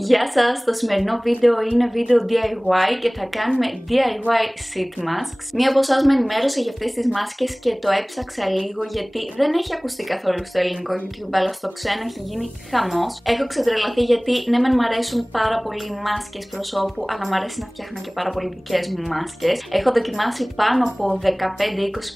Γεια σας! Το σημερινό βίντεο είναι βίντεο DIY και θα κάνουμε DIY sheet masks. Μία από εσάς με ενημέρωσε για αυτές τις μάσκες και το έψαξα λίγο γιατί δεν έχει ακουστεί καθόλου στο ελληνικό YouTube αλλά στο ξένο έχει γίνει χαμός. Έχω ξετρελαθεί γιατί ναι μεν μου αρέσουν πάρα πολύ οι μάσκες προσώπου αλλά μου αρέσει να φτιάχνω και πάρα πολύ δικές μου μάσκες. Έχω δοκιμάσει πάνω από 15-20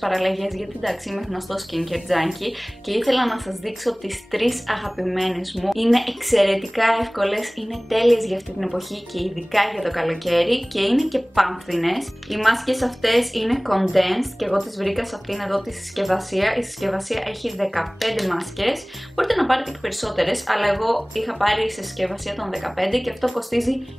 παραλλαγές γιατί εντάξει είμαι γνωστό skincare junkie και ήθελα να σας δείξω τις τρεις αγαπημένες μου. Είναι εξαιρετικά εύκολες, είναι είναι τέλειες για αυτή την εποχή και ειδικά για το καλοκαίρι και είναι και πάμφθινες. Οι μάσκες αυτές είναι condensed και εγώ τις βρήκα σε αυτήν εδώ τη συσκευασία. Η συσκευασία έχει 15 μάσκες. Μπορείτε να πάρετε και περισσότερες, αλλά εγώ είχα πάρει σε συσκευασία των 15 και αυτό κοστίζει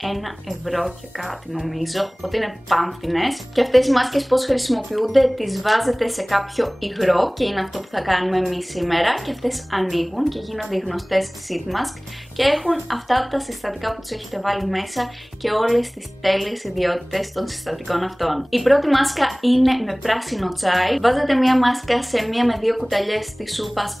1 ευρώ και κάτι νομίζω, οπότε είναι πάμφθινες. Και αυτές οι μάσκες πώς χρησιμοποιούνται, τις βάζετε σε κάποιο υγρό και είναι αυτό που θα κάνουμε εμείς σήμερα και αυτές ανοίγουν και γίνονται οι γνωστές sheet mask και έχουν αυτά τα συστατικά που τους έχετε βάλει μέσα και όλες τις τέλειες ιδιότητες των συστατικών αυτών. Η πρώτη μάσκα είναι με πράσινο τσάι. Βάζετε μία μάσκα σε μία με δύο κουταλιές της σούπας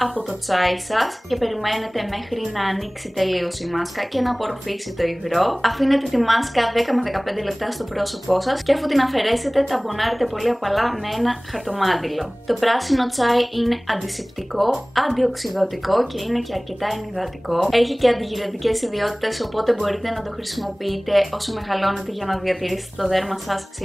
από το τσάι σας και περιμένετε μέχρι να ανοίξει τελείως η μάσκα και να απορροφήσει το υγρό. Αφήνετε τη μάσκα 10 με 15 λεπτά στο πρόσωπό σας και αφού την αφαιρέσετε ταμπονάρετε πολύ απαλά με ένα χαρτομάντιλο. Το πράσινο τσάι είναι αντισηπτικό, αντιοξυδοτικό και είναι και αρκετά ενυδατικό. Έχει και αντιγυρετικές ιδιότητες οπότε μπορείτε να το χρησιμοποιείτε όσο μεγαλώνετε για να διατηρήσετε το δέρμα σας σε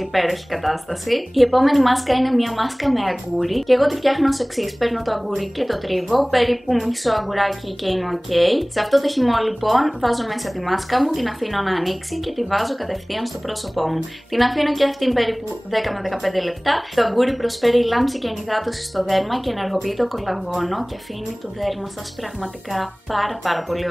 υπέροχη κατάσταση. Η επόμενη μάσκα είναι μια μάσκα με αγκούρι και εγώ τη φτιάχνω ως εξής. Παίρνω το αγκούρι και το τρίβω, περίπου μισό αγκουράκι και είμαι ok. Σε αυτό το χυμό λοιπόν βάζω μέσα τη μάσκα μου, την αφήνω να ανοίξει και τη βάζω κατευθείαν στο πρόσωπό μου. Την αφήνω και αυτήν περίπου 10 με 15 λεπτά. Το αγκούρι προσφέρει λάμψη και ενυδάτωση στο δέρμα και ενεργοποιεί το κολαγόνο και αφήνει το δέρμα σας πραγματικά πάρα πάρα πολύ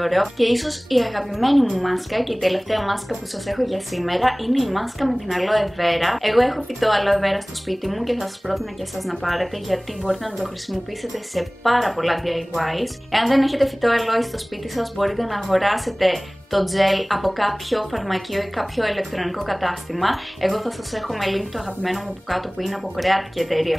ωραίο και ίσως η αγαπημένη αγαπημένη μου μάσκα και η τελευταία μάσκα που σας έχω για σήμερα είναι η μάσκα με την aloe vera. Εγώ έχω φυτό aloe vera στο σπίτι μου και θα σας πρότεινα και εσάς να πάρετε γιατί μπορείτε να το χρησιμοποιήσετε σε πάρα πολλά DIYs. Εάν δεν έχετε φυτό aloe στο σπίτι σας μπορείτε να αγοράσετε το gel από κάποιο φαρμακείο ή κάποιο ηλεκτρονικό κατάστημα. Εγώ θα σας έχω με link το αγαπημένο μου από κάτω που είναι από κορεάτικη εταιρεία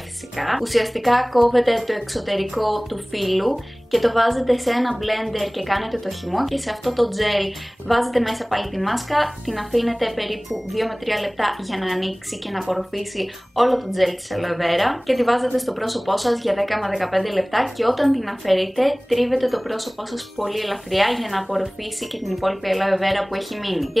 φυσικά. Ουσιαστικά κόβετε το εξωτερικό του φύλου και το βάζετε σε ένα blender και κάνετε το χυμό και σε αυτό το gel βάζετε μέσα πάλι τη μάσκα, την αφήνετε περίπου 2 με 3 λεπτά για να ανοίξει και να απορροφήσει όλο το gel της aloe vera και τη βάζετε στο πρόσωπό σας για 10 με 15 λεπτά και όταν την αφαιρείτε τρίβετε το πρόσωπό σας πολύ ελαφριά για να απορροφήσει και την υπόλοιπη aloe vera που έχει μείνει. Η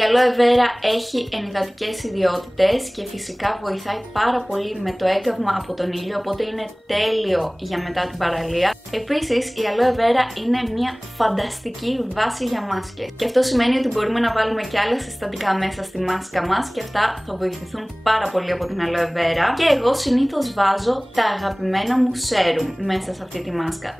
aloe vera έχει ενυδατικές ιδιότητες και φυσικά βοηθάει πάρα πολύ με το έγκαυμα από τον ήλιο οπότε είναι τέλειο για μετά την παραλία. Επίσης η aloe vera είναι μια φανταστική βάση για μάσκες και αυτό σημαίνει ότι μπορούμε να βάλουμε και άλλα συστατικά μέσα στη μάσκα μας και αυτά θα βοηθηθούν πάρα πολύ από την aloe vera και εγώ συνήθως βάζω τα αγαπημένα μου serum μέσα σε αυτή τη μάσκα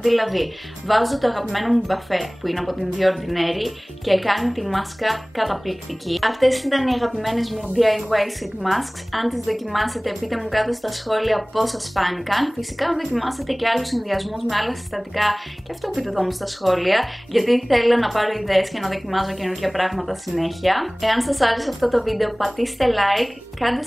δηλαδή βάζω το αγαπημένο μου μπαφέ που είναι από την The Ordinary και κάνει τη μάσκα καταπληκτική αυτές ήταν οι αγαπημένες μου DIY sheet masks αν τις δοκιμάσετε πείτε μου κάτω στα σχόλια πώς σας φάνηκαν φυσικά αν δοκιμάσετε και άλλους συνδυασμούς με άλλα συστατικά και αυτό πείτε εδώ μου στα σχόλια γιατί θέλω να πάρω ιδέες και να δοκιμάζω καινούργια πράγματα συνέχεια. Εάν σας άρεσε αυτό το βίντεο πατήστε like, κάντε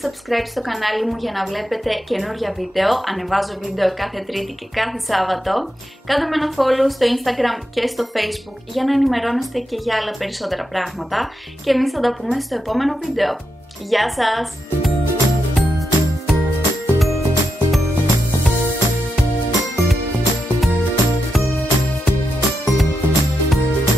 subscribe στο κανάλι μου για να βλέπετε καινούργια βίντεο. Ανεβάζω βίντεο κάθε Τρίτη και κάθε Σάββατο. Κάντε με ένα follow στο Instagram και στο Facebook για να ενημερώνεστε και για άλλα περισσότερα πράγματα. Και εμείς θα τα πούμε στο επόμενο βίντεο. Γεια σας!